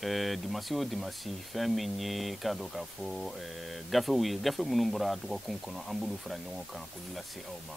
Eh, dimasi o dimasi fɛn min ye k'a dɔn k'a fɔ eh, gafew ye gafe minnu bɔra dɔgɔkun kɔnɔ an b'olu fara ɲɔgɔn kan k'olu lase aw ma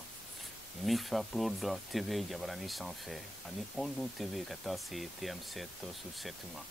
mifa pro dɔ tv jabarani sanfɛ ani ondu tv ka taa se tm7 sur 7 ma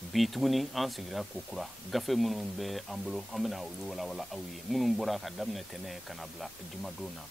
bi tuguni an sigira ko kura gafe minnu bɛ an bolo an bɛna olu walawala aw ye minnu bɔra ka daminɛ tɛnɛ ka na bila jumadon na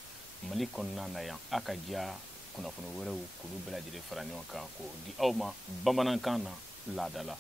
mali kɔnɔna na yan a ka diya kunnafoni wɛrɛw k'olu bɛɛ lajɛlen fara ɲɔgɔn kan k'o di aw ma bamanankan na laada la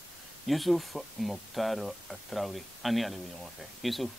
yusuf moktar tarawele an ni ale bɛ ɲɔgɔn fɛ yusuf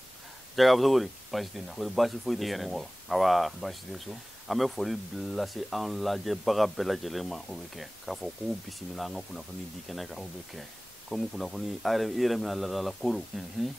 jagabusogori baasi tɛ na kori baasi foyi tɛ sunɔgɔ awa baasi tɛ so an bɛ foli lase an lajɛbaga bɛɛ lajɛlen ma o bɛ kɛ k'a fɔ k'u bisimila an ka kunnafoni di kɛnɛ kan o bɛ kɛ komi kunnafoni i yɛrɛ min y'a ladala koro mhm.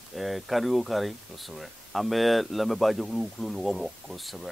kari o kari kosɛbɛ an bɛ lamɛnbaajɛkulu kulu nɔgɔ bɔ kosɛbɛ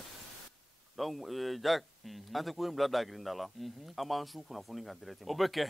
donc euh, Jack mhm. an tɛ ko in bila dagirinda la mhm. an b'an su kunnafoni kan directement o bɛ kɛ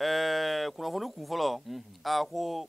ɛɛ kunnafoni kun fɔlɔ mhm. a ko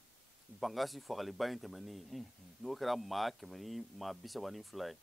bangasi fagaliba in tɛmɛnen n'o kɛra maa kɛmɛ ni maa bi saba ni fila ye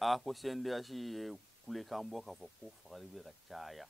a ko CNDH ye kulekan bɔ k'a fɔ ko fagali bɛ ka caya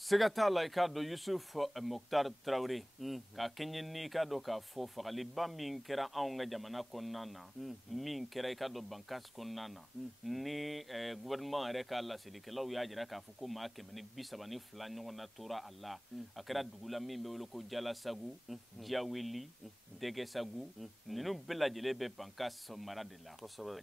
sɛgɛ t'a la i k'a dɔn yusuf eh, moktar tarawele mhm. ka kɛɲɛ n'i k'a dɔn k'a fɔ fagaliba min kɛra anw ka jamana kɔnɔna na mhm. min kɛra i k'a dɔn bankas kɔnɔna na mhm. ni eh, gouvernement yɛrɛ ka laselikɛlaw y'a jira k'a fɔ ko maa kɛmɛ ni bi saba ni fila ɲɔgɔn na tora a la a kɛra dugu la min bɛ wele ko jalasagu jaweli degesagu ninnu bɛɛ lajɛlen bɛ banka mara de la a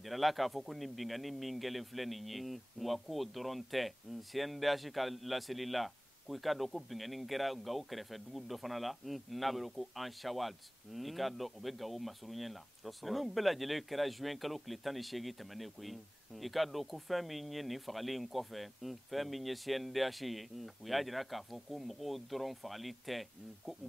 jirala k'a fɔ ko nin binkanni min kɛlen filɛ nin ye wa k'o dɔrɔn tɛ cndh ka laseli la ko i k'a dɔn ko binkanni kɛra gawo kɛrɛfɛ dugu dɔ fana la n'a bɛ ko anshawad i k'a dɔn o bɛ gawo masurunyɛ la ninnu bɛɛ lajɛlen kɛra juin kalo tile tan ni seegin tɛmɛnnen koyi i ka dɔn ko fɛn min ye nin fagali in kɔfɛ fɛn min ye cndh ye u y'a jira k'a fɔ ko mɔgɔw dɔrɔn fagali tɛ ko u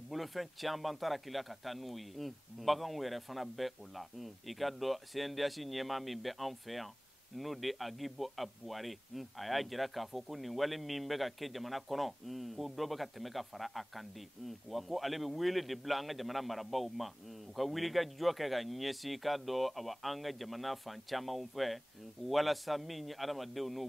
bolofɛn caman taara k'i la ka taa n'u ye baganw yɛrɛ fana bɛ o la i ka dɔn cndh ɲɛmaa min bɛ anw fɛ yan n'o de agibo abuware a y'a jira k'a fɔ ko nin wale min bɛ ka kɛ jamana kɔnɔ ko dɔ bɛ ka tɛmɛ ka fara a kan de wa ko ale bɛ wele de bila an ka jamana marabaaw ma mm. u ka wuli ka jɔ kɛ ka ɲɛsin k'a dɔ awa an ka jamana fan camanw fɛ mm. walasa min ye adamadenw n'u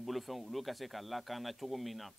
bolofɛnw olu ka se ka lakana cogo min na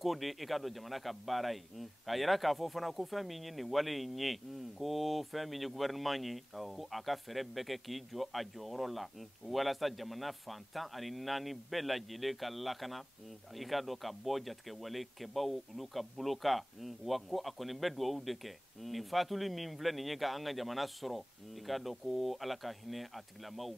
k'o de i k'a dɔn jamana ka baara ye mm. k'a yira k'a fɔ fana ko fɛn min ye nin wale in ye ko fɛn min ye gouvernement ye ko a ka fɛɛrɛ bɛɛ kɛ k'i jɔ a jɔyɔrɔ la walasa jamana fan tan ani naani bɛɛ lajɛlen ka lakana i k'a dɔn ka bɔ jatigɛwale kɛbaaw olu ka bolo ka wa ko a kɔni bɛ dugawu de kɛ mm. nin fatuli min filɛ nin ye ka an ka jamana sɔrɔ mm. i k'a dɔn ko ala ka hinɛ a tigilamaw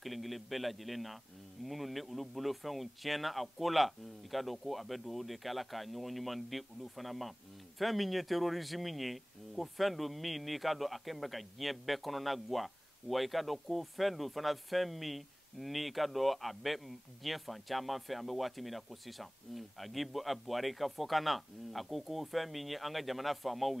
kelen kelen bɛɛ lajɛlen na mm. minnu ni olu bolo fɛnw tiɲɛna a ko la i k'a dɔn ko a bɛ dugawu de kɛ ala ka ɲɔgɔn ɲuman di olu fana ma fɛn min ye terrorisme ye ko fɛn don min n'i k'a dɔn a kɛn bɛ ka diɲɛ bɛɛ kɔnɔna guwa wa i k'a dɔn ko fɛn don fana fɛn min ni ka dɔn a bɛ diɲɛ fan caman fɛ an bɛ waati min na ko sisan mm. a gi buhari ka fɔkan na mm. a ko ko fɛn min ye an ka jamana faamaw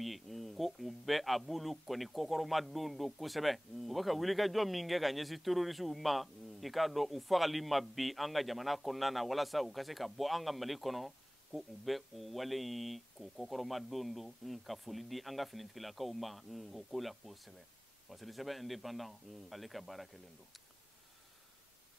ye mm. ko u bɛ a b'olu kɔni kɔkɔrɔma don don kosɛbɛ u bɛ ka wulikajɔ min kɛ ka ɲɛsin terorisiw ma i k'a dɔn u fagali ma bi an ka jamana kɔnɔna na walasa u ka se ka bɔ an ka mali kɔnɔ ko u bɛ o wale in k'o kɔkɔrɔma don don ka foli di an ka finitigilakaw ma k'o ko la k'o sɛbɛn masiri sɛbɛn indépendant mm. ale ka baara kɛlen don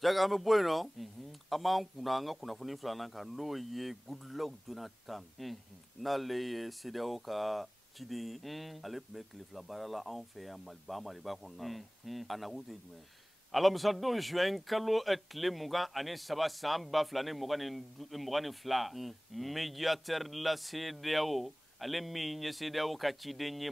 jaga an bɛ bɔ yen nɔ mhm. an b'an kunna an ka kunnafoni filanan kan n'o ye goodluck jonathan mhm. n'ale ye cdao ka ciden ye mm. ale tun bɛ tile fila baara la anw fɛ yan maliba maliba kɔnɔna na mhm. a nakun tɛ jumɛn ye alamisadon juin kalo eh, tile mugan ani saba san ba fila ni mugan ni fila médiateur de la cdao ale min ye sedeyawo ka ciden ye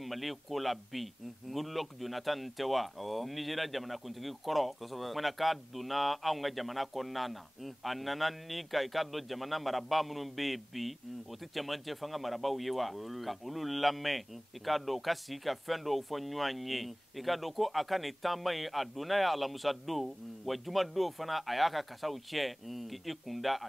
mali ko la bi mhm. goodluck jonathan tɛ wa nizeriya jamanakuntigi kɔrɔ kumana k'a donna anw ka jamana kɔnɔna na mhm. a nana ni ka i k'a dɔn jamana marabaa minnu bɛ yen bi mhm. o tɛ cɛmancɛ fanga marabaaw ye wa ka olu lamɛn i k'a dɔn u ka sigi ka fɛn dɔw fɔ ɲɔgɔn ye i k'a dɔn ko a ka nin taama ye a donna ye alamusa don wa juma don fana a y'a ka kasaw tiɲɛ k'i kunda a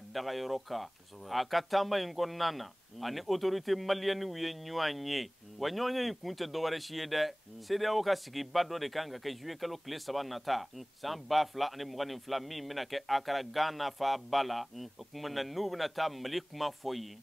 dagayɔrɔ kan a ka taama in kɔnɔna na mm. ani autorité maliyɛniw ye ɲɔgɔn ye mm. wa ɲɔgɔn ye in kun tɛ dɔwɛrɛ si ye dɛ mm. CEDEAO ka sigiba dɔ de kan ka kɛ juillet kalo tile saba nata san ba fila ani mugan ni fila min bɛna kɛ Akara Ghana faaba la o tuma na n'u bɛna taa Mali kuma fɔ yen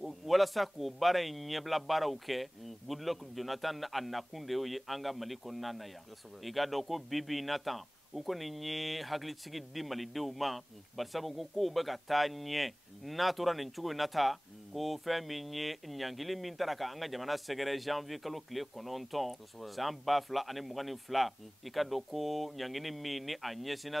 walasa k'o baara in ɲɛbila baaraw kɛ Goodluck Jonathan a nakun de y'o ye an ka Mali kɔnɔna na yan i k'a dɔn ko bi bi in na tan u kɔni ye hakilisigi di malidenw ma mm. barisabu ko kow bɛ ka taa ɲɛ mm. n'a tora nin cogo in na ta mm. ko fɛn min ye ɲangili min tara ka an ka jamana sɛgɛrɛ janvier kalo tile kɔnɔntɔn san ba fila ani mugan ni fila i ka dɔn ko ɲangini min ni a ɲɛsinna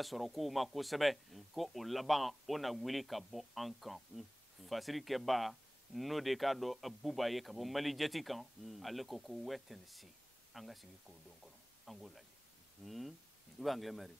sɔrɔ kow ma kosɛbɛ ko o laban o na wuli ka bɔ an kan fasiri kɛba n'o de k'a dɔn buba ye ka bɔ mali jɛti kan ale ko ko wɛ tɛnisi an ka sigi k'o don kɔnɔ an k'o lajɛ hmm. i b'a anglais mɛn de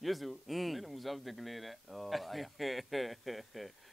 yesu hmm. ne ni musa tɛ kelen ye dɛ oh,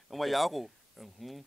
o ma yaa ko mhm.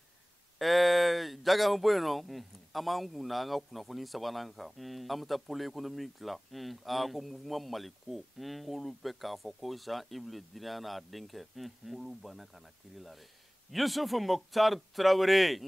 eh, jaga an bɛ bɔ yen nɔ mhm. an b'an kun na an ka kunnafoni sabanan kan hmm. an bɛ taa pole ekonomi dilan a ko mouvement mali ko k'olu bɛ k'a fɔ ko jean yves le drian n'a denkɛ k'olu banna ka na kiri la dɛ yusufu moktar tarawele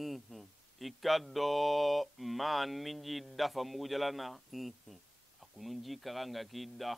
i ka dɔ maa ninji dafa mugujalan na a kununji ka kan ka k'i da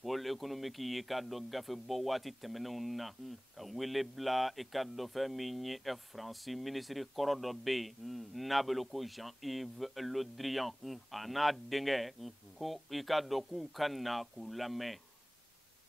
pole ekonomiki ye ka dɔ gafe bɔ waati tɛmɛnenw na ka wele bila i ka dɔ fɛn min ye eh, faransi minisiri kɔrɔ dɔ bɛ yen mm. n'a bɛ ko jean yves lodrian mm. a n'a denkɛ mm-hmm. ko i ka dɔ k'u ka na k'u lamɛn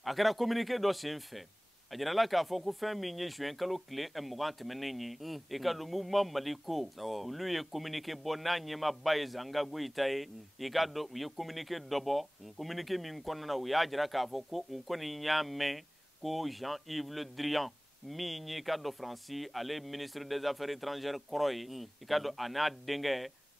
a kɛra communiqué dɔ sen fɛ a jirala k'a fɔ ko fɛn min ye juin kalo tile eh, mugan tɛmɛnen ye mm, i ka mm. don mouvement mali ko olu ye communiqué bɔ n'a ɲɛmaba ye zanga goyita ye mm, i ka dɔn u ye communiqué dɔ bɔ communiqué min kɔnɔna na u y'a jira k'a fɔ ko u kɔni y'a mɛn ko jean yves le drian min ye i ka dɔn faransi ale ministre des affaires étrangères kɔrɔ ye i ka dɔn a n'a denkɛ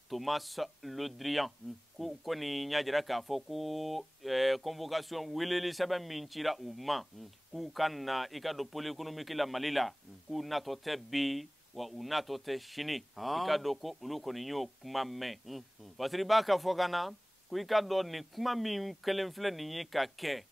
thomas lodrian mm. ko kɔni y'a jira k'a fɔ ko eh, convocation weleli sɛbɛn min cira u ma mm. k'u ka na i ka don pole économique la mali la mm. k'u natɔ tɛ bi wa u natɔ tɛ sini i ka dɔn ko olu kɔni y'o kuma mɛn mm-hmm. fasiri b'a ka fɔ ka na ko i ka dɔn nin kuma min kelen filɛ nin ye ka kɛ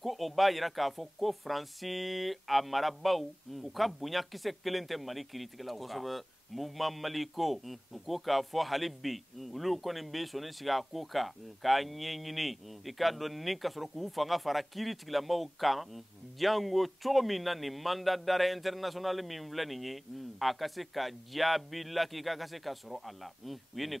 ko o b'a yira k'a fɔ ko faransi a marabaaw mm-hmm. u ka bonya kisɛ kelen tɛ mali kiritigɛlaw kan mouvement mali ko mm. u ko k'a fɔ hali bi mm. olu kɔni bɛ sɔnni sigi a ko kan mm. k'a ɲɛɲini i k'a dɔn ni ka sɔrɔ k'u fanga fara kiiri tigilamaw kan mm-hmm. jango cogo min na nin mandat d'arrêt international min filɛ nin ye a ka se ka jaabi lakika ka se ka sɔrɔ a la u ye nin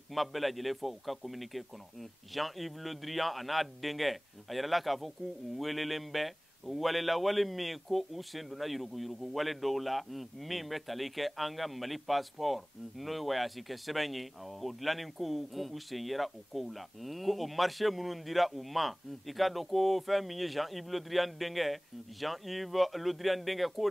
kuma bɛɛ lajɛlen fɔ u ka communiqué kɔnɔ jean yves le drian a n'a denkɛ a yɛrɛla k'a fɔ k'u welelen bɛ walelawale min ko u sen donna yuruguyurugu wale dɔw la mm. min bɛ tali kɛ an ka mali passport mm. n'o ye wayasi kɛ sɛbɛn ye o dilanni kow ko mm. u sen yera o kow la ko o marché minnu dira u ma i k'a dɔn ko fɛn min ye jean yves lodrian denkɛ jean yves lodrian denkɛ k'o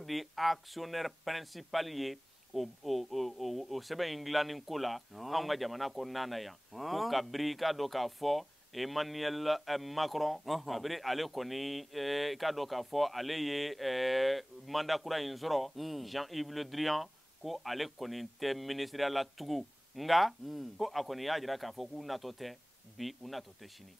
de ye actionnaire principal ye o o o o sɛbɛn in dilanni ko la ah. anw ka jamana kɔnɔna na yan ko ah. kabiri i k'a dɔn k'a fɔ Emmanuel eh, Macron uh -huh. kabiri ale kɔni eh, k'a dɔn k'a fɔ ale ye eh, manda kura in sɔrɔ mm. Jean-Yves Le Drian ko ale kɔni tɛ minisiriya la tugu nka mm. ko a kɔni y'a jira k'a fɔ k'u natɔ tɛ bi u natɔ tɛ sini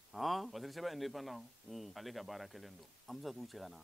huh? parce que sɛbɛn indépendant mm. ale ka baara kɛlen don an bɛ se t'u cɛ ka na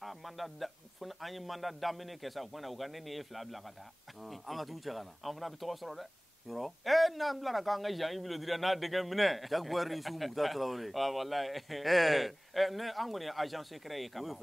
ah manda da fo an ye manda daminɛ kɛ sa o kumana u ka ne ni e fila bila ka taa an ka t'u cɛ ka na an fana bɛ tɔgɔ sɔrɔ dɛ yɔrɔ e n'an bilara k'an ka yan ibilo dira n'a denkɛ minɛ jaguar ni su muguta tarawele ah, wallahi eh. eh, ne an kɔni ye agent secret ye kama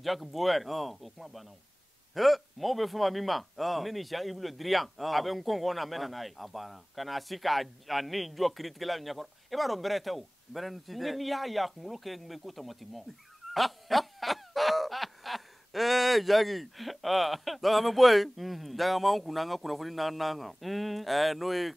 jack boer ah. o kuma banna maaw bɛ fɛn min ma ah. ne ni jean ibilo diriyan a bɛ n kɔnkɔn na n bɛ na n'a ye ka na si k'a ni jɔ kiritigɛla ɲɛkɔrɔ i b'a dɔn bɛrɛ tɛ o bɛrɛni ci dɛ n'i y'a ye a kunkolo kɛ n bɛ ko tamati mɔ ee jaki ah. donc an bɛ bɔ yen mhm. jaki an b'an kun n'an ka kunnafoni naaninan kan mm. eh, n'o ye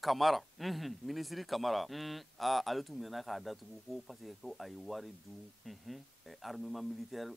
kamara mhm. minisiri kamara mm. ah, ale tun minɛna k'a datugu ko parce que ko a ye wari dun mhm. eh, armement militaire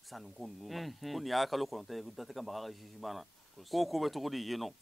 saniko ninnu na ko nin y'a kalo kɔnɔntɔn ye ko datɛ ka maga ka jugement na k'o ko bɛ cogo di yen nɔ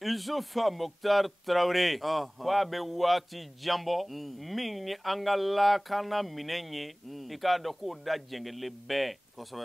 isufa muktar tarawele ko a bɛ waati janbɔ mm. min ni an ka lakana minɛn ye mm. i k'a dɔn k'o da jɛngɛlen bɛɛ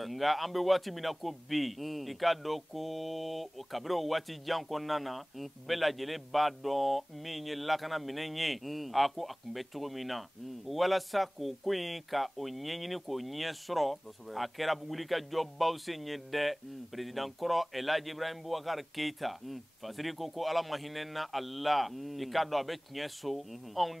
nka an bɛ waati min na ko bi mm. i k'a dɔn ko kabiri o waati jan kɔnɔna na mm-hmm. bɛɛ lajɛlen b'a dɔn min ye lakana minɛn ye a ko a tun bɛ cogo min na hmm. walasa k'o ko in ka o ɲɛɲini k'o ɲɛ sɔrɔ a kɛra wulikajɔbaw se ɲɛ dɛ hmm. perezidan hmm. kɔrɔ elaji ibrahim bubakar keita fasiri ko ko ala ma hinɛ na a la i k'a dɔn a bɛ tiɲɛ so anw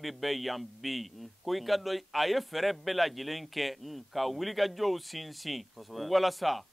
de bɛ yan bi ko i ka dɔn a ye fɛɛrɛ bɛɛ lajɛlen kɛ ka wulikajɔw sinsin walasa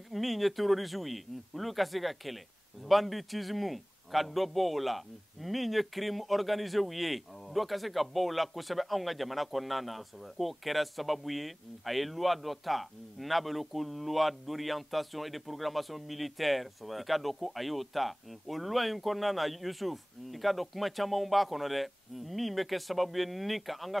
min ye terorisiw ye olu ka se ka kɛlɛ banditisme ka dɔ bɔ o la min ye crime organisé u ye dɔ ka se ka bɔ o la kosɛbɛ anw ka jamana kɔnɔna na k'o kɛra sababu ye mm. a ye loi dɔ ta mm. n'a bɛ wele ko loi d'orientation et de programmation militaire i ka dɔn ko a y'o ta mm. o loi in kɔnɔna na Yusuf i ka dɔn kuma camanw b'a kɔnɔ dɛ hmm. min bɛ kɛ sababu ye ni ka an ka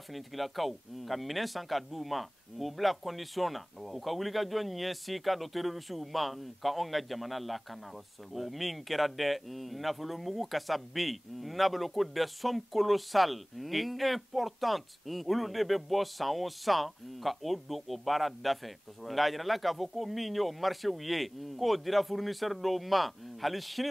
finitigilakaw hmm. ka minɛn san ka di u ma hmm. k'u bila kɔndisiyɔn na u ka wulikajɔ ɲɛsin ka dɔ terorisiw ma ka anw ka jamana lakana o min kɛra dɛ nafolomugu kasa bɛ yen nafoloko de somme colossale et importante olu de bɛ bɔ san o san ka o don o baara da fɛ nka a jirala k'a fɔ ko min y'o marsew ye mm. k'o dira fournisseur dɔw ma mm. hali sini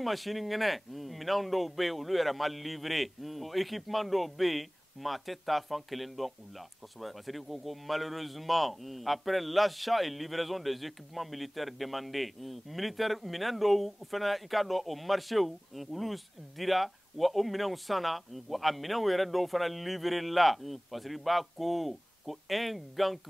ma sini ŋɛnɛ mm. minɛnw dɔw bɛ yen olu yɛrɛ ma livre o équipement dɔw bɛ yen maa tɛ taa fan kelen dɔn u la parce que ko ko malheureusement mm. après l'achat et livraison des équipements militaires demandés mm. militaire minɛn dɔw fana i k'a dɔn o marsew mm. olu dira wa o minɛnw sanna mm-hmm. wa a minɛnw yɛrɛ dɔw fana livrer la mm. parce que i b'a ko ko un gank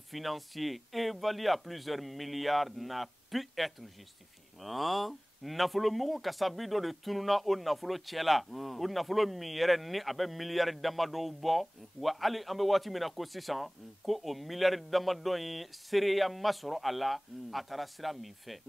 financier évalué à plusieurs milliards n'a pu être justifié ah. nafolo mugu kasabi dɔ de tununa o nafolo cɛla mm. o nafolo min yɛrɛ ni a bɛ miliyari damadɔw bɔ mm. wa hali an bɛ waati min na ko sisan mm. ko o miliyari damadɔ in seereya ma sɔrɔ a la a taara sira min fɛ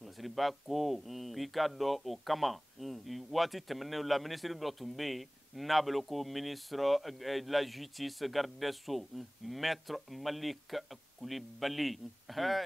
masiriba ko mm. k'i ka dɔ o kama mm. waati tɛmɛnen la minisiri dɔ tun bɛ yen n'a bolo ko ministre eh, de la justice garde des sceaux mm. maître malik kulibali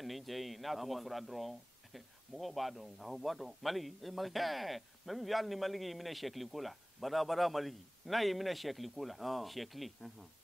nin cɛ in n'a tɔgɔ fɔra dɔrɔn mɔgɔw b'a dɔn awɔ b'a dɔn maliki e maliki mɛ min hali ni maliki y'i minɛ sɛkiliko la badabada maliki n'a y'i minɛ sɛkiliko la sɛkili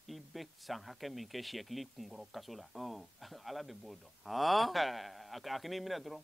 i bɛ san hakɛ min kɛ siyɛkili kunkɔrɔ kaso la ala de b'o dɔn a kini minɛ dɔrɔn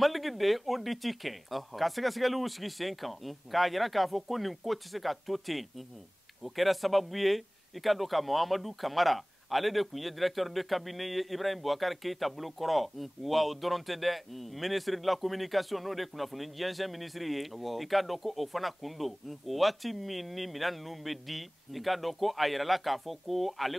maliki de ye oditi kɛ ka sɛgɛsɛgɛliw sigi sen kan mhm. k'a yira k'a fɔ ko nin ko tɛ se ka to ten mhm. o kɛra sababu ye i ka dɔn ka mamadu kamara ale de tun ye directeur de cabinet ye ibrahim bouakar keyita bolo kɔrɔ mhm. wa o dɔrɔn tɛ dɛ minisiri de la communication n'o de kunnafoni diɲɛsɛn minisiri ye i k'a dɔn ko o fana kun don mhm. o waati min ni minɛn ninnu bɛ di i k'a dɔn ko a yɛrɛla k'a fɔ ko ale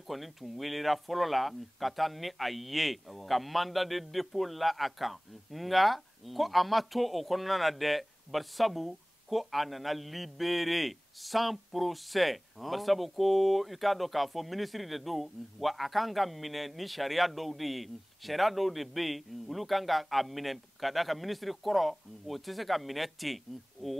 kɔni tun welela fɔlɔ la mhm. ka taa ni a ye ka mandat de dépôt la a kan mhm. nka ko a ma to o kɔnɔna na dɛ bari sabu ko a nana libere sans procès oh. bari sabu ko i k'a dɔn k'a fɔ minisiri de don mm -hmm. wa a kan ka minɛ ni sariya dɔw de ye mm -hmm. sariya dɔw de bɛ yen mm -hmm. olu kan ka a minɛ ka da ka minisiri kɔrɔ mm -hmm. o tɛ se ka minɛ ten mm -hmm. o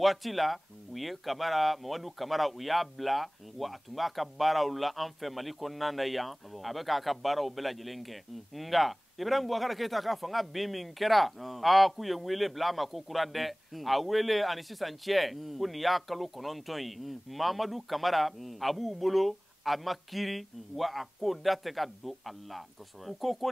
waati la mm -hmm. u ye kamara mamadu kamara u y'a bila mm -hmm. wa a tun b'a ka baaraw la an fɛ mali kɔnɔna na yan a bɛ k'a ka baaraw bɛɛ lajɛlen kɛ nka ibrahim bubakar keyita ka fanga bin min kɛra ah. a ah, k'u ye wele bila a ma ko kura dɛ mm, mm. a wele ani sisan cɛ mm. ko nin y'a kalo kɔnɔntɔn ye mamadu kamara a b'u bolo a ma kiri wa a ko da tɛ ka don a la u ko ko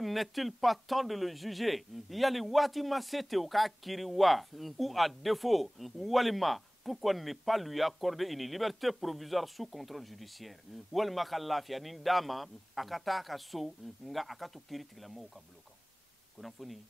n'est-il pas temps de le juger yali waati ma se ten u k'a kiri wa ou à défaut walima pourquoi ne pas lui accorder une liberté provisoire sous contrôle judiciaire mm. walima ka lafiya ni d'a ma mm. a ka taa a ka so mm. nka a ka to kiri tigilamɔgɔw ka bolo kan kunnafoni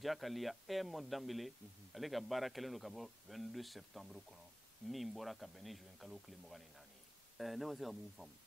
jakaliya e mɔ danbele mm-hmm. ale ka baara kɛlen don ka bɔ 22 septembre kɔnɔ min bɔra ka bɛn ni juin kalo tile mugan ni naani ye eh, ne ma se ka mun faamu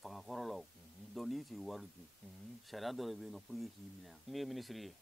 fanga kɔrɔlaw mm-hmm. donc n'i tun ye wari dun mm-hmm. sariya dɔ de bɛ yen nɔ pour que k'i minɛ yan n'i ye minisiri ye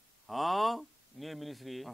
n'i ye minisiri ye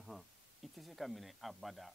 i tɛ se ka minɛ abada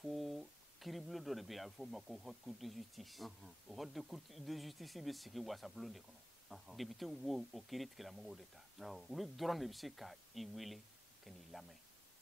fo kiribulon dɔ de bɛ yen a bɛ fɔ o ma ko haute cour de justice o haute de cour de justice bɛ sigi wasabulon de kɔnɔ depitew b'o o kiiri tigilamɔgɔw de ta olu dɔrɔn de bɛ se ka i wele ka n'i lamɛn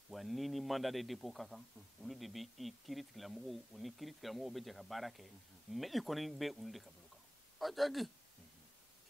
wa ni ni mandat de dépôt ka kan olu de bɛ i kiiri tigilamɔgɔw o ni kiiri tigilamɔgɔw bɛ jɛ ka baara kɛ mais i kɔni bɛ olu de ka bolo kan. a jaki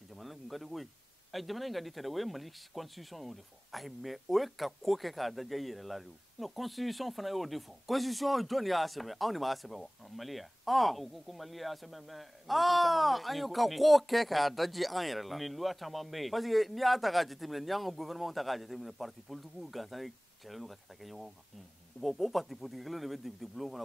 jamana kun ka di koyi. a jamana in ka di tɛ dɛ o ye mali constitution y'o de fɔ ayi mais o ye ka ko kɛ k'a dajɛ i yɛrɛ la de o non constitution fana y'o de fɔ constitution jɔni y'a sɛbɛn anw de m'a sɛbɛn wa ah, mali ya ah. ah, o ko ko mali y'a sɛbɛn mais an y'o ka ko kɛ k'a daji an yɛrɛ la nin loi caman bɛ yen parce que n'i y'a ta k'a jateminɛ n'i y'an ka gouvernement ta k'a jateminɛ parti politiques gansan cɛlen don ka kɛta kɛ ɲɔgɔn kan mhm. bon o parti politique kelen de bɛ député bulon fana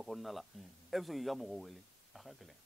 kɔnɔna la mhm. e bɛ se k'i ka mɔgɔ wele a ka gɛlɛn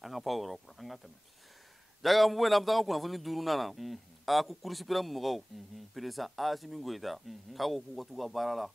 an ka paw yɔrɔ kura an ka tɛmɛ jaga mugu na an bɛ taa kunnafoni duurunan na mhm. a ko kurusipere mɔgɔw mhm. perezan asimi goyita mhm. k'a ko k'u ka t'u ka baara la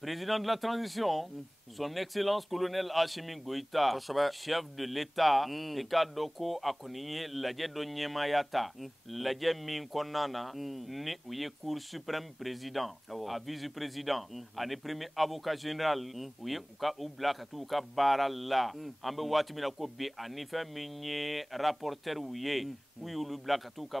Président de la transition, mm -hmm. son excellence colonel Hashimi Goïta, chef de l'État, mm -hmm. et Kadoko Akoniye, Ladje Donyemayata, mm -hmm. Ladje Minkonana, mm ni ou ye cour suprême président, oh. à vice-président, mm -hmm. à premier avocat général, mm -hmm. u ka u bila ka t'u ka baara la mm. an bɛ mm. waati min na ko bi ani fɛn min ye rapportɛriw ye mm. k'u y'olu bila ka t'u ka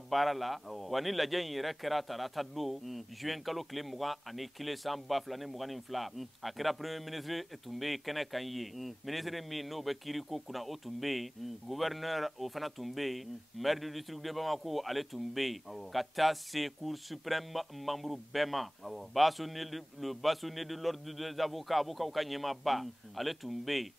baara la wa ni lajɛ in yɛrɛ kɛra tarata don juin kalo tile mugan ani kelen san ba fila ni mugan ni fila a kɛra premier ministre tun bɛ kɛnɛ kan ye ministre min n'o bɛ kiiri ko kunna o tun bɛ yen gouverneur o fana tun bɛ yen maire du district de bamako ale tun bɛ yen ka taa se cour suprême membre bɛɛ ma baso ni le basonnier de l'ordre des avocats avocaw ka ɲɛmaaba mm -hmm. ale tun bɛ yen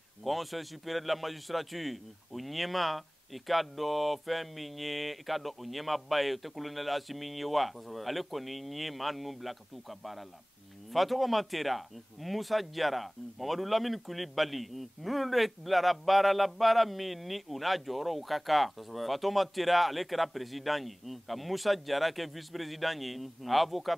mm. conseil supérieur de la magistrature mm. o ɲɛma i k'a dɔn fɛn min ye i k'a dɔn o ɲɛmaaba ye o tɛ kolonɛli asimi ye wa ale kɔni ye maa ninnu bila ka t'u ka baara la mm. fatɔgɔma tera mm -hmm. musa jara mm -hmm. mamadu lamini kulibali mm -hmm. ninnu de bilara baara la baara min ni u n'a jɔyɔrɔw ka kan fatoma tera ale kɛra président ye mm. ka musa jara kɛ vice président ye mm-hmm. avocat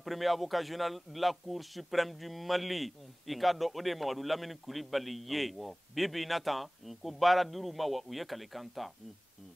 premier avocat général de la cour suprême du mali mm. i k'a dɔn o de ye mamadu lamini kulibali ye bi bi na tan mm-hmm. ko baara duuru ma wa u ye kalekan ta mm-hmm.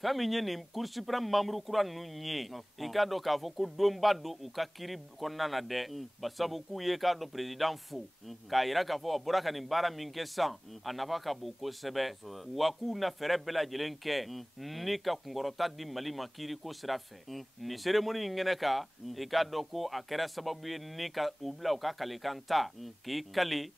fɛn min ye nin cour suprême membre kura ninnu ye i k'a dɔn k'a fɔ ko donba don u ka kiri kɔnɔna na dɛ basabu k'u ye k'a dɔn président fo mhm. k'a yira k'a fɔ a bɔra ka nin baara min kɛ sisan mhm. a nafa ka bon kosɛbɛ wa k'u na fɛɛrɛ bɛɛ lajɛlen kɛ mhm. ni ka kunkɔrɔta di mali ma kiiriko sira fɛ nin seremoni in kɛnɛ ka i k'a dɔn ko a kɛra sababu ye ni ka u bila u ka kalekan ta k'i kale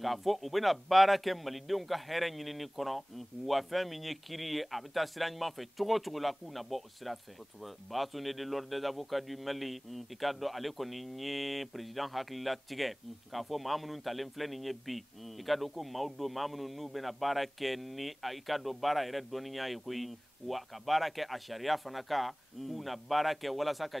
k'a fɔ u bɛna baara kɛ malidenw ka hɛrɛ ɲinini kɔnɔ wa fɛn min ye kiiri ye a bɛ taa sira ɲuman fɛ cogo o cogo la k'u na bɔ sira fɛ baso ne de lord des avocats du mali mm. i k'a dɔn ale kɔni ye président hakilila tigɛ mm. k'a fɔ maa minnu talen filɛ nin ye bi mm. i k'a dɔn ko maaw don maa minnu n'u bɛna baara kɛ ni i k'a dɔn baara yɛrɛ dɔnniya ye koyi wa ka baara kɛ a sariya fana ka k'u na baara kɛ walasa ka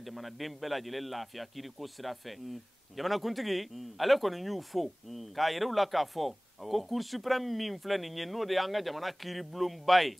jamanaden bɛɛ lajɛlen lafiya kiiriko sira fɛ jamanakuntigi ale kɔni y'u fo k'a yɛrɛw la k'a fɔ ko cour suprême min filɛ nin ye n'o de y'an ka jamana kiiribulonba ye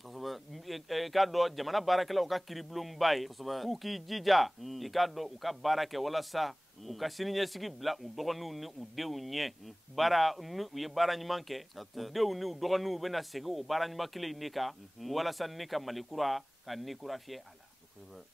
i k'a dɔn jamana baarakɛlaw ka kiiribulonba ye k'u k'i jija i k'a dɔn u ka baara kɛ walasa u ka siniɲɛsigi bila u dɔgɔninw ni u denw ɲɛ baara ni u ye baara ɲuman kɛ u denw ni u dɔgɔninw bɛna segin o baara ɲuman kelen in de kan walasa ni ka mali kura ka ni kura fiyɛ a la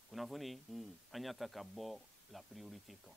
kunnafoni an y'a ta ka bɔ la priorité kan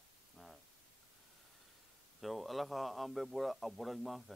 Jawo ala ka an bɛɛ bɔra a bɔra ɲuman fɛ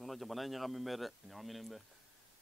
nɔnɔ jamana ɲagami bɛ dɛ bɛ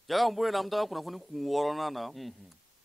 ja bɔ yen an taara kunnafoni kun wɔɔrɔnan na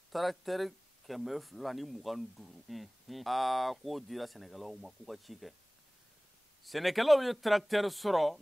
taara teriri kɛmɛ fila ni mugan duuru aa k'o dira sɛnɛkɛlaw ma k'u ka ci kɛ sɛnɛkɛlaw ye tari teriri sɔrɔ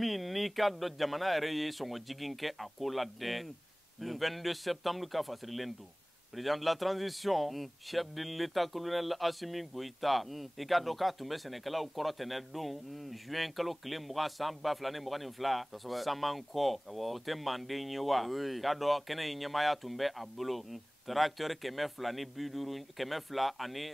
min n'i ka dɔn jamana yɛrɛ ye sɔngɔjigin kɛ a ko la dɛ 2 don sɛ tanmurudu ka fasirilen don président de la transition mm. chef de l'état colonel Assimi Goïta mm. i k'a dɔn mm. k'a tun bɛ sɛnɛkɛlaw kɔrɔ tɛnɛdon mm. juin kalo tile mugan san ba fila ni mugan ni fila saman kɔ o tɛ manden ye wa k'a dɔn kɛnɛ in ɲɛmaaya tun bɛ a bolo mm. tracteur kɛmɛ fila ni bi duuru kɛmɛ fila ani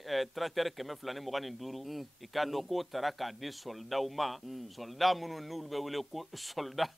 eh, tracteur kɛmɛ fila ni mugan ni duuru mm. i k'a dɔn mm. k'o tara k'a di sɔlidaw ma mm. sɔlida minnu n'olu bɛ wele ko sɔlida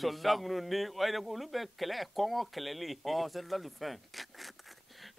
soldat minnu ni olu bɛ kɛlɛ kɔngɔ kɛlɛli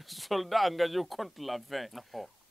soldat engagé contre la faim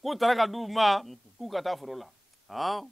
k'u taara ka d'u ma mhm. k'u ka taa foro la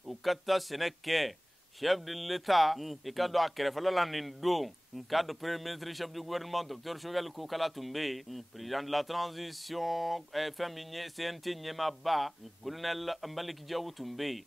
u ka taa sɛnɛ kɛ chef de l'État mhm. i ka dɔn a kɛrɛfɛla la nin don mhm. k'a dɔn premier ministre chef du gouvernement docteur Choguel Kokala tun bɛ yen président de la transition eh, fɛn min ye CNT ɲɛmaaba colonel Malik Diaw tun bɛ yen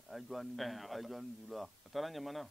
a ye jɔn ni a ye jɔn ni du la a taara ɲamana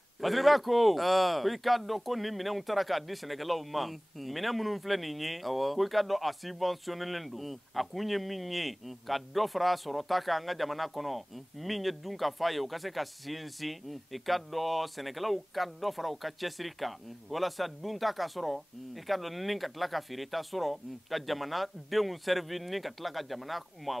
Badiriba ko ko i k'a dɔn ko nin minɛnw taara k'a di sɛnɛkɛlaw ma minɛn minnu filɛ nin ye ko i k'a dɔn a subventionnelen don a kun ye min ye ka dɔ fara sɔrɔta kan an ka jamana kɔnɔ min ye dun ka fa ye o ka se ka sinsin i k'a dɔn sɛnɛkɛlaw ka dɔ fara u ka cɛsiri kan walasa dunta ka sɔrɔ i k'a dɔn ni ka tila ka feereta sɔrɔ ka jamana denw sɛrifi ni ka tila ka jamana maa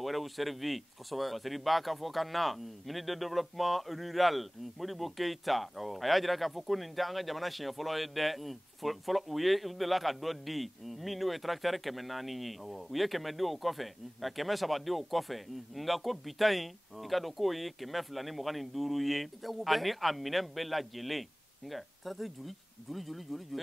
wɛrɛw sɛrivi pasiri b'a ka fɔ ka na mm. mini de développement rural mm. modibo keita a y'a jira k'a fɔ ko nin tɛ an ka jamana siɲɛ fɔlɔ ye dɛ mm. fɔlɔ u ye u delila ka dɔ di min n'o ye tractɛr kɛmɛ naani ye u ye kɛmɛ di o kɔfɛ mm-hmm. ka kɛmɛ saba di o kɔfɛ mm-hmm. nka ko bita in i ka dɔn k'o ye kɛmɛ fila ni mugan ni duuru ye ani a minɛn bɛɛ lajɛlen nka tarata joli joli joli joli joli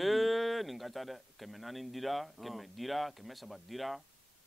ee nin ka ca dɛ kɛmɛ naani dira kɛmɛ dira kɛmɛ saba dira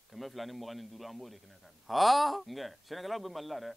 kɛmɛ fila ni mugan ni duuru an b'o de kɛnɛ kan haa nkɛ sɛnɛkɛlaw bɛ mali la dɛ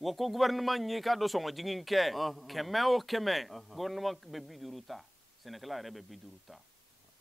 wa ko gouvernement ɲɛ k'a dɔ sɔngɔ jigin kɛ kɛmɛ o kɛmɛ gouvernement bɛ bi duuru ta sɛnɛkɛla yɛrɛ bɛ bi duuru ta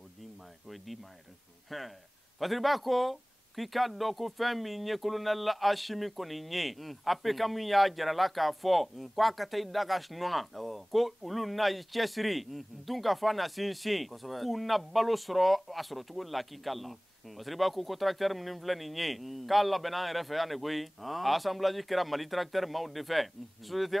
o di ma ye o ye di ma yɛrɛ fatiriba ko k'i k'a dɔn ko fɛn min ye kolonɛla asimi kɔni ye apk min y'a jarala k'a fɔ ko a ka taa i da ka sunɔgɔ ko olu n'a cɛsiri dun ka fa na sinsin k'u na balo sɔrɔ a sɔrɔ cogo lakika la parce que b'a ko ko tracteur min filɛ nin ye k'a labɛnna an yɛrɛ fɛ yan de koyi a assemblage kɛra mali tracteur maaw de fɛ société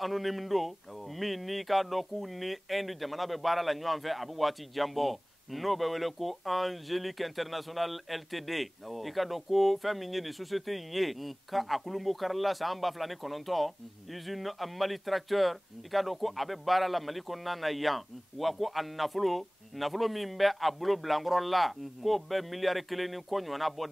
anonyme don min n'i k'a dɔn k'u ni inde jamana bɛ baara la ɲɔgɔn fɛ a bɛ waati jan bɔ n'o bɛ wele ko angelique international ltd i ka dɔn ko fɛn min ye nin société in ye ka a kulunbo karila san ba fila ni kɔnɔntɔn usine mali tracteur i k'a dɔn ko a bɛ baara la mali kɔnɔna na yan wa ko a nafolo nafolo min bɛ a bolo bilankɔrɔ la k'o bɛ miliyari kelen ni kɔ ɲɔgɔnna bɔ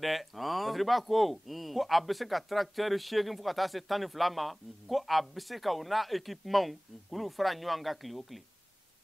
dɛ masiriba ko ko a bɛ se ka tracteur seegin fo ka taa se tan ni fila ma ko a bɛ se ka o n'a ekipimanw k'olu fara ɲɔgɔn kan tile o tile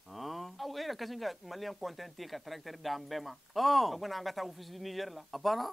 aw e yɛrɛ kasi ka maliyɛn kɔntɛn te ka tracteur d'an bɛɛ ma o bɛna an ka taa ofisi nizɛri la a banna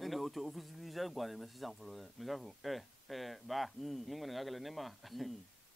ne o tɛ ofisilizer guwanen bɛ sisan fɔlɔ dɛ musafu ɛ ɛ ba min kɔni ka gɛlɛn ne ma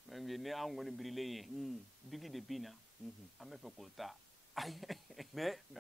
mɛ ne an kɔni birilen ye bigi de bin na an bɛ fɛ k'o ta ayi mɛ n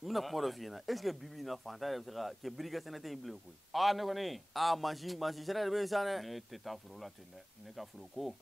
bɛna kuma dɔ f'i ɲɛna est ce que bibi in na fanta yɛrɛ bɛ se ka kɛ birikɛ sɛnɛ tɛ yen bilen koyi aa ne kɔni aa mansin mansin sɛnɛ de bɛ yen sa dɛ ne tɛ taa foro la ten dɛ ne ka foro ko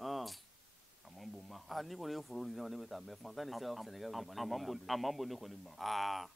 a man bon ma aa n'i kɔni ye foro di ne ma ne bɛ taa mɛ fanta ni se ka sɛnɛkɛ bɛ jamana in na a man bon ne kɔni ma aa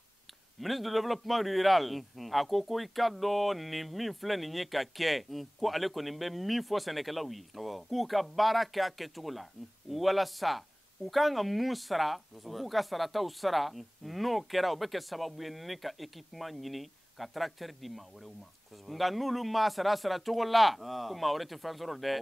ministre de développement rural mm -hmm. a ko ko i ka dɔ nin min filɛ nin ye ka kɛ mm -hmm. ko ale kɔni bɛ min fɔ sɛnɛkɛlaw ye oh. k'u ka baara kɛ a kɛcogo la mm -hmm. walasa u ka kan ka mun sara u k'u ka sarataw sara mm -hmm. n'o kɛra o bɛ kɛ sababu ye ne ka ekipema ɲini ka tracteur di maa wɛrɛw ma nka n'olu ma sara sara cogo la ah. ko maa wɛrɛ tɛ fɛn sɔrɔ dɛ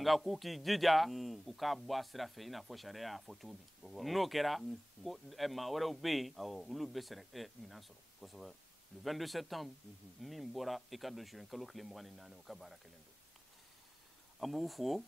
nka k'u k'i jija mm. u k'a bɔ a sira fɛ i n'a fɔ sariya y'a fɔ cogo min n'o kɛra ko maa wɛrɛw bɛ yen olu bɛ sɛnɛ minɛn sɔrɔ le 22 septembre min bɔra i ka don juin kalo tile mugan ni naani o ka baara kelen don an b'u fo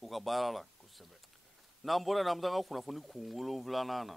u ka baara la kosɛbɛ n'an bɔra n'an bɛ taa an ka kunnafoni kun wolonfilanan na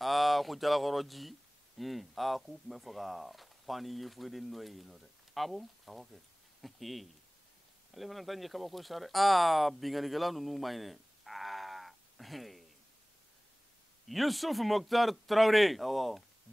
aa ko jalakɔrɔji aa k'u tun bɛ fɛ ka pan ni yefugedennin dɔ ye yen nɔ dɛ a bon awɔ kɛ ale fana ta ɲɛ kabako sa dɛ aa binkannikɛla ninnu man ɲi dɛ yusufu moktar tarawele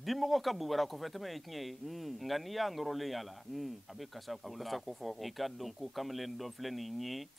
dimɔgɔ ka bubara kɔfɛtɛmɛ ye tiɲɛ ye hmm. nka n'i y'a nɔrɔlen y'a la hmm. a bɛ kasa ko la i ka dɔn hmm. ko kamalen dɔ filɛ nin ye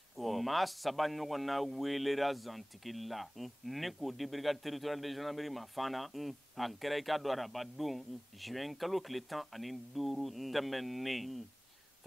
maa saba ɲɔgɔn na weelera zantigi la ne k'o di brigade territorial de gendarmerie ma fana a kɛra i ka dɔn araba don juin kalo tile tan ani duuru tɛmɛnnen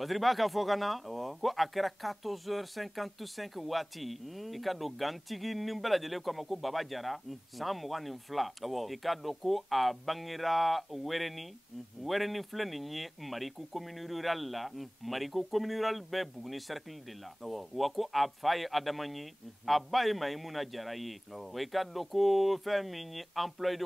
fajiriba ka fɔ ka na ko a kɛra 14h55 waati hmm. i ka dɔn gantigi ni bɛɛ lajɛlen ko a ma ko baba jara hmm. san mugan ni fila i ka dɔn ko a bangera wɛrɛni hmm. wɛrɛni filɛ nin ye mariko commune rurale la mariko commune rurale bɛ buguni cercle de la wa ko a fa ye adama ye a ba ye mayimuna jara ye wa i ka dɔn ko fɛn min ye employé de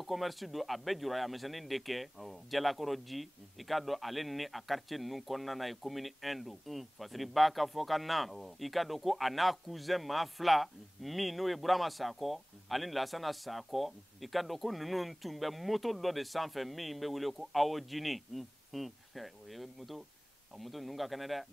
commerce don a bɛ juraya misɛnnin de kɛ jalakɔrɔji i k'a dɔn ale ni a quartier ninnu kɔnɔna na ye commune 1 don mm. fasiri mm. b'a ka fɔ ka na i k'a dɔn ko a n'a cousin maa fila mm-hmm. min n'o ye burama sakɔ mm-hmm. ani lasana sakɔ mm-hmm. i k'a dɔn ko ninnu tun bɛ moto dɔ de sanfɛ min bɛ wele ko awo jini o ye moto a moto ninnu ka kɛnɛ dɛ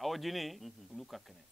awo jini olu ka kɛnɛ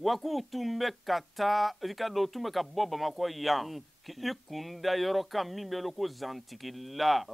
wa k'u tun bɛ ka taa i ka dɔn u tun bɛ ka bɔ bamakɔ yan mm. k'i i kun da yɔrɔ kan min bɛ wele ko zantigila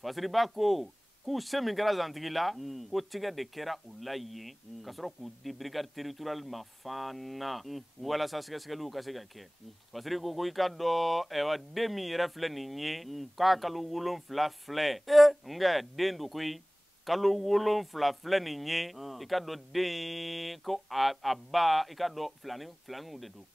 fasiriba ko k'u se min kɛra zantigila mm. ko tigɛ de kɛra u la yen mm. ka sɔrɔ k'u di brigade territoriale ma fana walasa sɛgɛsɛgɛliw ka se ka kɛ fasiri ko ko i ka dɔn ɛwa den min yɛrɛ filɛ nin ye k'a kalo wolonfila filɛ eh! nkɛ den don koyi kalo wolonfila filɛ nin ye ah. i ka dɔn den ko a ba i ka dɔn filani filaniw de don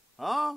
ah.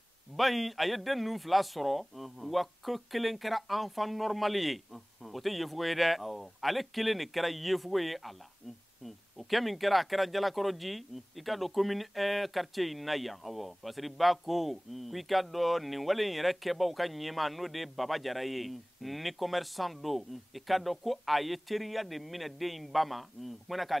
ba in a ye den ninnu fila sɔrɔ mhm. wa ko kelen kɛra enfant normal ye mhm. o tɛ yefugo ye dɛ ale kelen de kɛra yefugo ye a la mhm. o kɛ min kɛra a kɛra jalakɔrɔji i ka dɔn commune 1 quartier in na yan fasiri ba ko mm. ko i ka dɔn nin wale in yɛrɛ kɛbaaw ka ɲɛmaa n'o de ye baba jara ye ni commerçant do i ka dɔn ko a ye teriya de minɛ den in ba ma kumana ka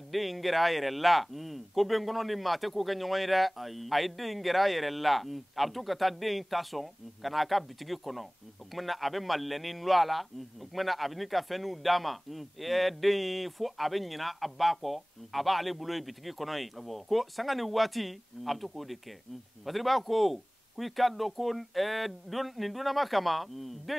den in gɛrɛ a yɛrɛ la ko ben kɔnɔ ni maa tɛ ko kɛ ɲɔgɔn ye dɛ a ye den in gɛrɛ a yɛrɛ la a bɛ to ka taa den in ta sɔn ka na a ka bitigi kɔnɔ o kumana a bɛ malilɛni lɔ a la o kumana a bɛ ni ka fɛnniw d'a ma den in fo a bɛ ɲina a ba kɔ a b'ale bolo ye bitigi kɔnɔ ye ko sanga ni waati a bɛ to k'o de kɛ fatiriba ko ko i k'a dɔn ko eh, don, nin donama kama mm. den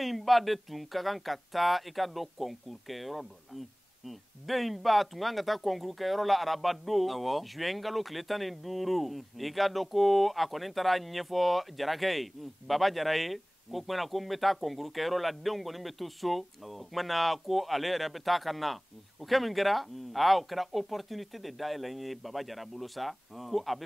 in ba de tun ka kan ka taa i ka dɔn kɔnkuru kɛ yɔrɔ dɔ la mm. Mm. den in ba tun kan ka taa kɔnkuru kɛ yɔrɔ la araba don juin kalo tile tan ni duuru mm -hmm. i k'a dɔn ko a kɔni taara ɲɛfɔ jarakɛ ye mm -hmm. baba jara ye ko tuma na ko n bɛ taa kɔnkuru kɛ yɔrɔ la denw kɔni bɛ to so o tuma na ko ale yɛrɛ bɛ taa ka na mm. o kɛ min kɛra aa o kɛra opportunité de dayɛlɛ n ye baba jara bolo sa ah. ko a bɛ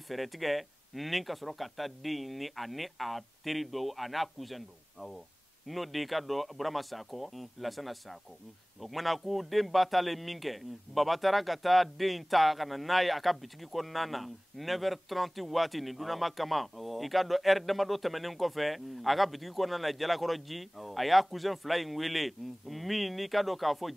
fɛɛrɛ tigɛ ni ka sɔrɔ ka taa den in ni a ni a teri dɔw a n'a cousin dɔw n'o de ka dɔ burama sakɔ mhm. lasana sakɔ mhm. o tumana ko den ba taalen min kɛ mhm. baba taara ka taa den in ta ka na n'a ye a ka bitigi kɔnɔna na 9h30 waati nin dunama kama i ka dɔn ɛri damadɔ tɛmɛnen kɔfɛ a ka bitigi kɔnɔna na jalakɔrɔji a y'a cousin fila in wele min n'i ka dɔn k'a fɔ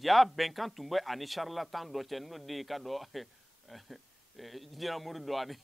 ja bɛnkan tun bɛ ani charlatan dɔ cɛ n'o de ka dɔn eh, jinamori don ani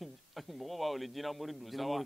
mɔgɔw b'a wele jinamori don sa wa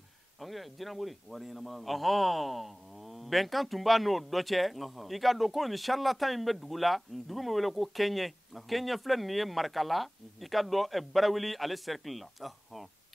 jinamori wari ɲɛnamana don ɔhɔn bɛnkan tun b'a n'o dɔ cɛ i ka dɔn ko nin sarilatan in bɛ dugu la mhm. dugu min wele ko kɛɲɛ kɛɲɛ filɛ nin ye marikala mhm. i ka dɔn eh, barawuli ale sɛrikili la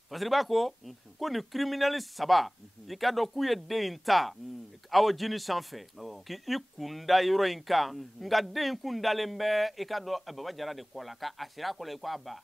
fasiriba ko mhm. ko nin kiriminali saba mhm. i ka dɔn k'u ye den in ta mhm. aw jini sanfɛ k'i i kun da yɔrɔ in kan nka den in kun dalen bɛ i ka dɔn eh, baba jara de kɔ la ka a sira kɔ la i ko a ba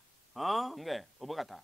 nkɛ o bɛ ka taa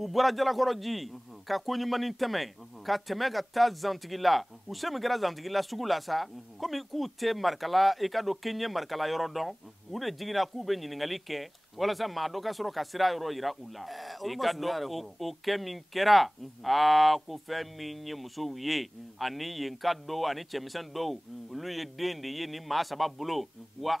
u bɔra jalakɔrɔji mhm. ka ko ɲumanni tɛmɛ mhm. ka tɛmɛ ka taa zantigila mhm. u se min kɛra zantigila sugu la sa komi k'u tɛ marikala i ka dɔn kɛɲɛ marikala yɔrɔ dɔn u de jiginna k'u bɛ ɲininkali kɛ walasa maa dɔ ka sɔrɔ ka sira yɔrɔ yira u la eh, i ka dɔn o kɛ min kɛra aa ko fɛn min ye musow ye ani yen ka dɔw ani cɛmisɛn dɔw olu ye den de ye nin maa saba bolo wa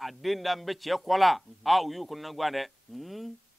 a den da n bɛ cɛ kɔ la aa u y'u kɔnɔna gan dɛ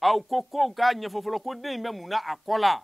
aw ko kow k'a ɲɛfɔ fɔlɔ ko den in bɛ mun na a kɔ la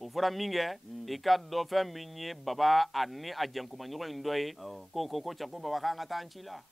o fɔra min kɛ i ka dɔ fɛn min ye baba ani a jɛnkumaɲɔgɔn in dɔ ye k'o ko ko cɛ ko baba k'an ka taa an ci la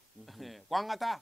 ko an ka taa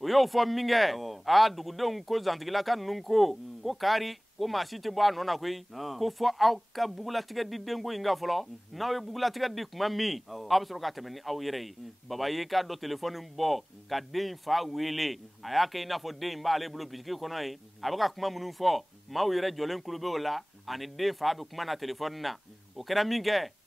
o y'o fɔ min kɛ aa dugudenw ko zantigila ka ninnu ko ko kaari ko maa si tɛ bɔ a nɔ na koyi ko fɔ aw ka bugulatigɛ di denko in ka fɔlɔ mhm. n'aw ye bugulatigɛ di tuma min aw bɛ sɔrɔ ka tɛmɛ ni aw yɛrɛ ye mhm. baba ye k'a dɔ telefɔni bɔ mhm. ka den fa wele a y'a kɛ i n'a fɔ den in b'ale bolo bitigi kɔnɔ ye a bɛ ka kuma minnu fɔ maaw yɛrɛ jɔlen kulo bɛ o la ani den fa bɛ kuma na telefɔni na o kɛra min kɛ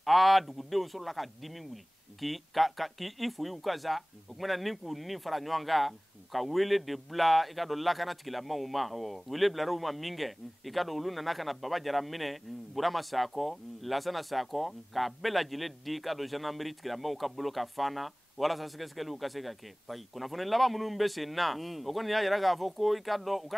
aa dugudenw sɔrɔla ka dimi wuli k'i ka ka k'i i foyi u ka sa o tumana ni k'u ni fara ɲɔgɔn kan ka wele de bila i ka dɔn lakana tigilamaw ma wele bilara u ma min kɛ i ka dɔn olu nana ka na baba jara minɛ burama sakɔ lasana sakɔ k'a bɛɛ lajɛlen di ka dɔn gendarmerie tigilamaw ka bolo ka fana walasa sɛgɛsɛgɛliw ka se ka kɛ kunnafoni laban minnu bɛ sen na mm. o kɔni y'a yira k'a fɔ ko i ka dɔn u ka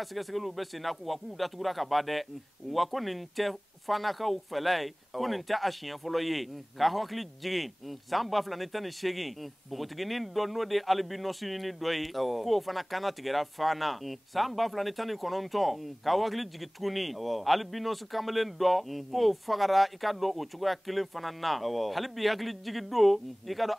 sɛgɛsɛgɛliw bɛ sen na wa k'u datugura ka ban dɛ mm. wa ko nin tɛ fanakaw fɛla ye ko nin tɛ a siɲɛ fɔlɔ ye mm-hmm. ka hakili jigin mm-hmm. san ba fila ni tan ni seegin mm-hmm. npogotiginin dɔ n'o de ye alibinɔsinini dɔ ye k'o fana kanna tigɛra fana san ba fila ni tan ni kɔnɔntɔn mhm. ka wakili jigi tuguni albinos kamalen dɔ mhm. k'o fagara i ka dɔn o cogoya kelen fana na hali bi hakili jigi don mhm. i ka dɔn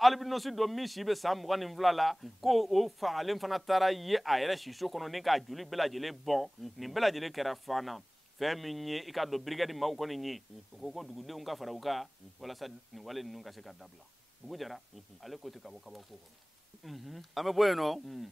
albinos dɔ min si bɛ san mugan ni fila la ko o fagalen fana taara ye a yɛrɛ siso kɔnɔ ni k'a joli bɛɛ lajɛlen bɔn nin bɛɛ lajɛlen kɛra fan na fɛn min ye i ka dɔn birigɛdi maaw kɔni ye u ko ko dugudenw ka fara u ka walasa nin wale ninnu ka se ka dabila dugu jara ale ko ten ka bɔ kabako kɔnɔ mhm. an bɛ bɔ yen nɔ mm.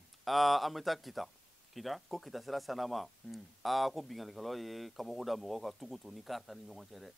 an bɛ taa kita kita ko kita sira sanama mm. aa ko binkannikɛlaw ye kabako da mɔgɔw ka tugu to ni kari ta ni ɲɔgɔn cɛ dɛ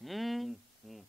mm. mm.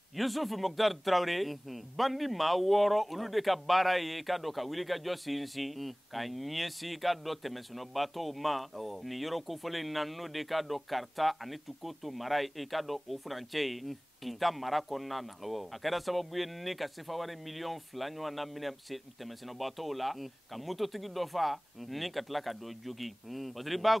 yusuf muktar tarawele mhm. bandi maa wɔɔrɔ olu de ka baara ye ka dɔ ka wulikajɔ sinsin mhm. ka ɲɛsin ka dɔ tɛmɛsɛnɛbatɔw ma nin yɔrɔ kofɔlen na n'o de ka dɔ karita ani tuko to mara ye ka dɔ o furancɛ ye mhm. kita hmm. mara kɔnɔna na a kɛra sababu ye ne ka sefa wari miliyɔn fila ɲɔgɔn na minɛ tɛmɛsenɔbatɔw la hmm. ka mototigi dɔ fa hmm. ni ka tila ka dɔ jogi ɔdiriba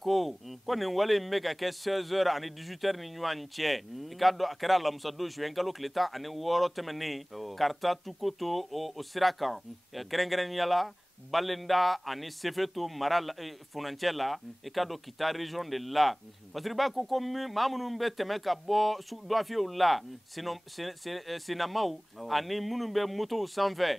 ko ko nin wale in bɛ ka kɛ 16 heures ani 18 heures ni ɲɔgɔn cɛ i k'a dɔn a kɛra alamusadon juin kalo tile tan ani wɔɔrɔ tɛmɛnen karita tuko to o sira kan kɛrɛnkɛrɛnnenya la balenda ani sefeto mara eh, funancɛ la mhm. i ka dɔn kita region de la mhm. parce que i b'a ko ko maa minnu bɛ tɛmɛ ka bɔ dɔafiyɛw la mhm. eh, senamaw ani minnu bɛ motow sanfɛ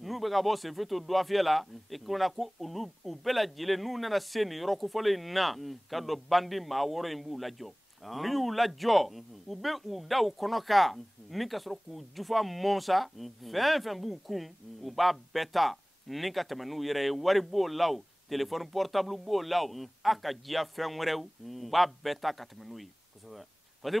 n'u bɛ ka bɔ sefeto dɔafiyɛ la i kɔnɔna ko olu u bɛɛ lajɛlen n'u nana se nin yɔrɔ kofɔlen in na ka dɔn bandi maa wɔɔrɔ in b'u lajɔ Ah. n'i y'u lajɔ mhm. u bɛ u da u kɔnɔ ka mhm. ni ka sɔrɔ k'u jufa mɔnsa mhm. fɛn fɛn b'u kun u b'a bɛɛ ta ni ka tɛmɛ n'u yɛrɛ ye wari b'o la o telefɔni pɔrɔtabulu b'o la o a ka diya fɛn wɛrɛw u b'a bɛɛ ta ka tɛmɛ n'u ye parce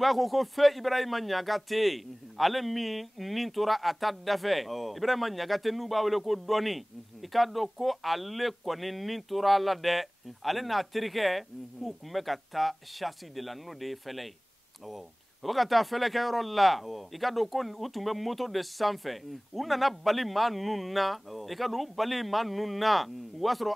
b'a ko ko fɛn ibrahima ɲaga tɛ yen ale min ni tora a ta dafɛ ibrahima ɲaga tɛ n'u b'a wele ko dɔɔni i k'a dɔn ko ale kɔni ni tora a la dɛ ale n'a terikɛ k'u tun bɛ ka taa sasi de la n'o de ye fɛlɛ ye o bɛ ka taa fɛlɛkɛyɔrɔ la i ka don ko u tun bɛ moto de sanfɛ mm. u nana bali maa ninnu na i ka don u bali maa ninnu na mm. o y'a sɔrɔ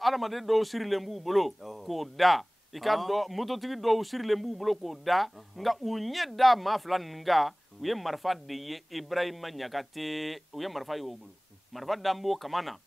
adamaden dɔw sirilen b'u bolo k'o da i ka dɔn mototigi dɔw sirilen b'u bolo k'o da nka u ɲɛ da maa fila ninnu kan u ye marifa de ye ibrahima ɲagate u ye marifa y'o bolo marifa dan b'o kama na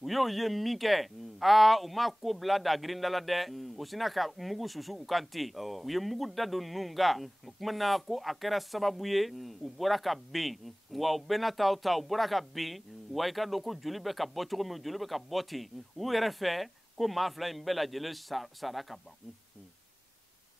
u y'o ye min kɛ hmm. aa u ma ko bila da girindala dɛ hmm. o sina ka mugu susu u kan ten u ye mugu da don ninnu ka hmm. o tumana ko a kɛra sababu ye u bɔra ka ben wa u bɛna ta o ta u bɔra ka ben wa i ka dɔn ko joli bɛ ka bɔ cogo min joli bɛ ka bɔ ten u yɛrɛ fɛ ko maa fila in bɛɛ lajɛlen sara ka ban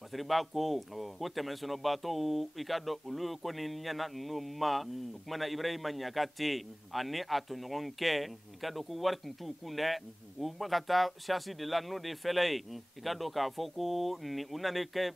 masiri b'a ko ko tɛmɛnsɔnɔbaatɔw i k'a dɔn olu ko ni ɲɛna ninnu ma mm. o kumana ibrahima ɲaka tɛ mm-hmm. ani a tɔɲɔgɔn kɛ mm-hmm. i k'a dɔn ko wari tun t'u kun dɛ mm-hmm. u bɛ ka taa siyasi de la n'o de ye fɛlɛ ye i k'a dɔn k'a fɔ ko nin u nalen kɛ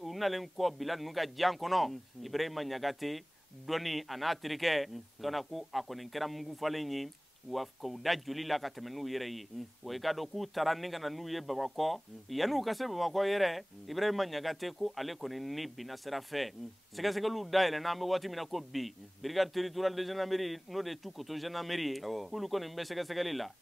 u nalen kɔ bila ninnu ka jan kɔnɔ ibrahima ɲaka tɛ dɔnni a n'a terikɛ kana ko a kɔni kɛra mugu falen ye wa k'u da joli la ka tɛmɛ n'u yɛrɛ ye wa i ka dɔn k'u taara ni kana n'u ye bamakɔ yanni'u ka se bamakɔ yɛrɛ ibrahima ɲagate ko ale kɔni ni binna sira fɛ sɛgɛsɛgɛliw dayɛlɛ n'an bɛ waati min na ko bi birika territorial de gendarmerie n'o de ye tu koto gendarmerie ye k'olu kɔni bɛ sɛgɛsɛgɛli la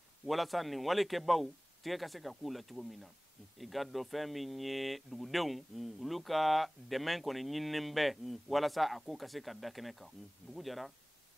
walasa nin wale kɛbaaw tigɛ ka se ka k'u la cogo min na i ka dɔ fɛn min ye dugudenw mm. olu ka dɛmɛ kɔni ɲininen bɛ mm. walasa a ko ka se ka da kɛnɛ kan mm-hmm. dugu jara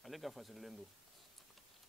ale ka fasirilen don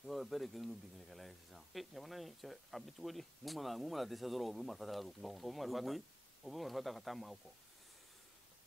yɔrɔ bɛɛ de kɛlen don binkanikɛla ye sisan eh, jamana in cɛ a bɛ cogo di mun mana mun mana dɛsɛ dɔrɔn o bɛ marifa ta ka don kungo kɔnɔ o bɛ marifa ta o bɛ marifa ta ka taa maaw kɔ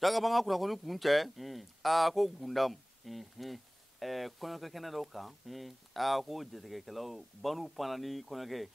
dagabanga kunnafoni kun cɛ mm. a ko gundamu mhm. eh, kɔɲɔkɛ kɛnɛ dɔw kan hmm. aa ah, ko jatigɛkɛlaw banu panna ni kɔɲɔkɛ ye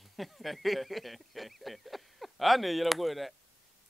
aa ah, nin ye yɛlɛko ye dɛ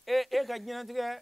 e e ka diɲɛnatigɛ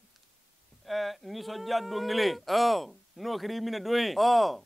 eh, nisɔndiya don kelen oh. n'o kɛra i minɛ don ye oh.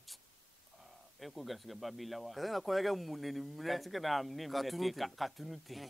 e ko garisigɛ ba b'i la wa ka se ka kɔɲɔkɛ mun neni minɛ ka se ka na ne minɛ ten ka tunu ten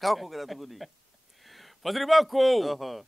k'a ko kɛra cogo di fasiriba ko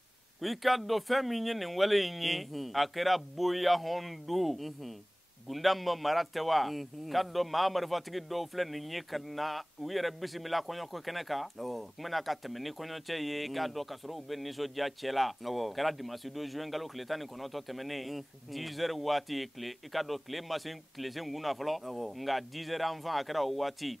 ko i k'a dɔn fɛn min ye nin wale in ye mhm. a kɛra bonya hɔn do mhm. gunda ma mara tɛ wa mhm. ka dɔ maa marifatigi dɔw filɛ nin ye ka na u yɛrɛ bisimila kɔɲɔko kɛnɛ kan o tuma na ka tɛmɛ ni kɔɲɔcɛ ye k'a mm. dɔn ka sɔrɔ u bɛ nisɔndiya cɛ la kɛra dimasi don juin kalo tile tan ni kɔnɔntɔn tɛmɛnen dizɛri waati ye tile i ka dɔn tile ma se tilesen kun na fɔlɔ nka dizɛri an fan a kɛra o waati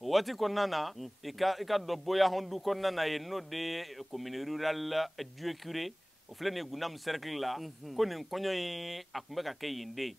o waati kɔnɔna na mm. i ka i ka dɔn boya hɔndu kɔnɔna na ye n'o de ye komini rural juekure o filɛ nin gunam cercle la mhm. ko nin kɔɲɔ in a tun bɛ ka kɛ yen den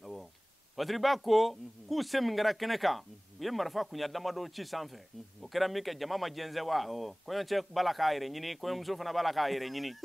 fatiriba ko mhm. k'u se min kɛra kɛnɛ kan mhm. u ye marifa kunya damadɔ ci sanfɛ mhm. o kɛra min kɛ jama ma jɛnsɛ wa kɔɲɔcɛ b'a la k'a yɛrɛ ɲini kɔɲɔmuso mhm. fana b'a la k'a yɛrɛ ɲini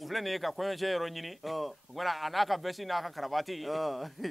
u filɛ nin ye ka kɔɲɔcɛ yɔrɔ ɲini o kumana a n'a ka vɛsi n'a ka karavati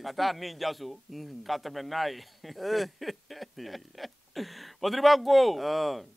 ka taa ni jaso mhm. ka tɛmɛ n'a ye patiriba eh. ko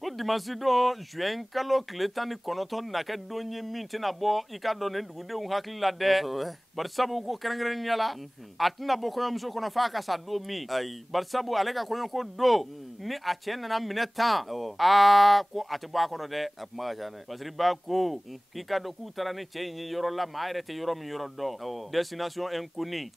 ko dimansi don juin kalo tile tan ni kɔnɔntɔn na kɛ don ye min tɛna bɔ i ka dɔn nin dugudenw hakili la dɛ bari sabu ko kɛrɛnkɛrɛnnenya la mhm. a tɛna bɔ kɔɲɔmuso kɔnɔ f'a ka sa don min bari sabu ale ka kɔɲɔko don mm. ni a cɛ nana minɛ tan aa ko a tɛ bɔ a kɔnɔ dɛ basiriba ko mhm. k'i ka dɔn k'u taara ni cɛ in ye yɔrɔ la maa yɛrɛ tɛ yɔrɔ min yɔrɔ dɔn destination inconnue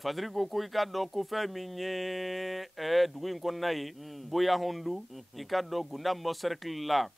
fasiri ko ko i ka dɔn ko fɛn min ye eh, dugu in kɔnɔna ye mm. boyahondu mhm. i ka dɔn gunda mɔ cercle la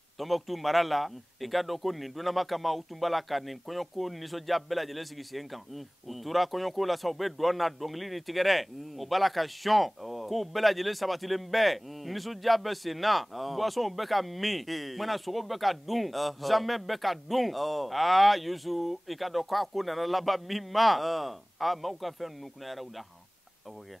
tɔnbɔkutu mara la mm. i ka dɔn ko nin dunama kama u tun b'a la ka nin kɔɲɔko nisɔndiya bɛɛ lajɛlen sigi sen kan mm. u mm. tora kɔɲɔko la sa u bɛ dɔn na dɔnkili ni tigɛrɛ o b'a la ka sɔn oh. k'u bɛɛ lajɛlen sabatilen bɛɛ nisɔndiya bɛ sen na oh. buwasɔnw bɛ ka min mana sogo bɛ ka dun oh. zamɛ bɛ ka dun aa yusu i ka dɔn k'a ko nana laban min ma aa maaw ka fɛn ninnu kunnayara u da han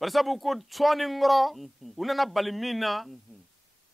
barisabu ko sɔɔni nkɔrɔ mm-hmm. u nana bali min na mm-hmm.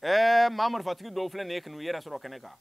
ɛɛ maa marifatigi dɔw filɛ nin ye k'u yɛrɛ sɔrɔ kɛnɛ kan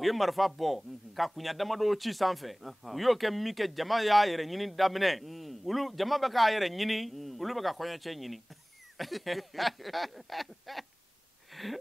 u ye marifa bɔ mhm. ka kunya damadɔ ci sanfɛ u y'o kɛ min kɛ jama y'a yɛrɛ ɲini daminɛ mm. olu jama bɛ k'a yɛrɛ ɲini mm. olu bɛ ka kɔɲɔcɛ ɲini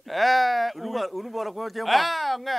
ɛɛ olu bɔra kɔɲɔcɛ ma ɛɛ nka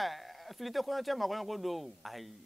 fili tɛ kɔɲɔcɛ ma kɔɲɔko don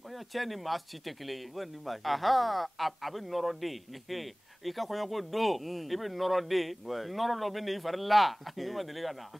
kɔɲɔcɛ ni maa si tɛ kelen ye a bɛ nɔrɔ de ye mhm. i ka kɔɲɔko don mm. i bɛ nɔrɔ de nɔrɔ dɔ bɛ na i fari la n'i ma deli ka na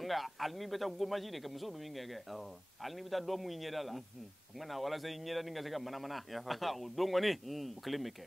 nka hali n'i bɛ taa gomaji de kɛ muso bɛ min kɛ kɛ hali n'i bɛ taa dɔmu i ɲɛda la mm-hmm. o kana walasa i ɲɛda ni ka se ka manamana o don kɔni mm. o kelen bɛ kɛ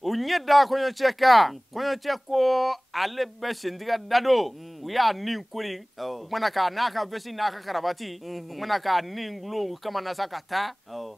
u ɲɛ da kɔɲɔcɛ kan mm-hmm. kɔɲɔcɛ ko ale bɛ sentigɛ dadon mm. u y'a nin kori o kumana k'a n'a ka vɛsi n'a ka karabati o mm-hmm. kumana k'a nin gulon u kamana sa ka taa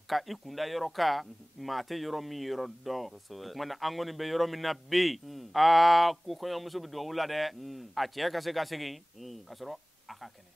ka i kunda yɔrɔ kan maa tɛ yɔrɔ min yɔrɔ dɔn o tuma na an kɔni bɛ yɔrɔ min na bɛ yen hmm. aa ko kɔɲɔmuso bɛ dugawu la dɛ hmm. a cɛ ka se ka segin hmm. ka sɔrɔ a ka kɛnɛ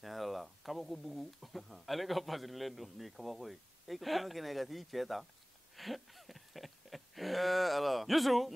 tiɲɛ yɛrɛ la kabako bugu ale ka fasirilen don nin ye kabako ye e ka kɔɲɔ kɛnɛ ka t'i cɛ ta eh, yusu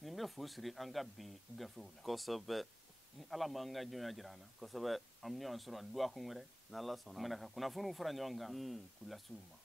nin bɛ fo siri an ka bi gafew la kosɛbɛ ni ala m'an ka jɔnya jira an na kosɛbɛ an bɛ ɲɔgɔn sɔrɔ duwakun wɛrɛ n'ala sɔnna mana ka kunnafoniw fara ɲɔgɔn kan k'u lase u ma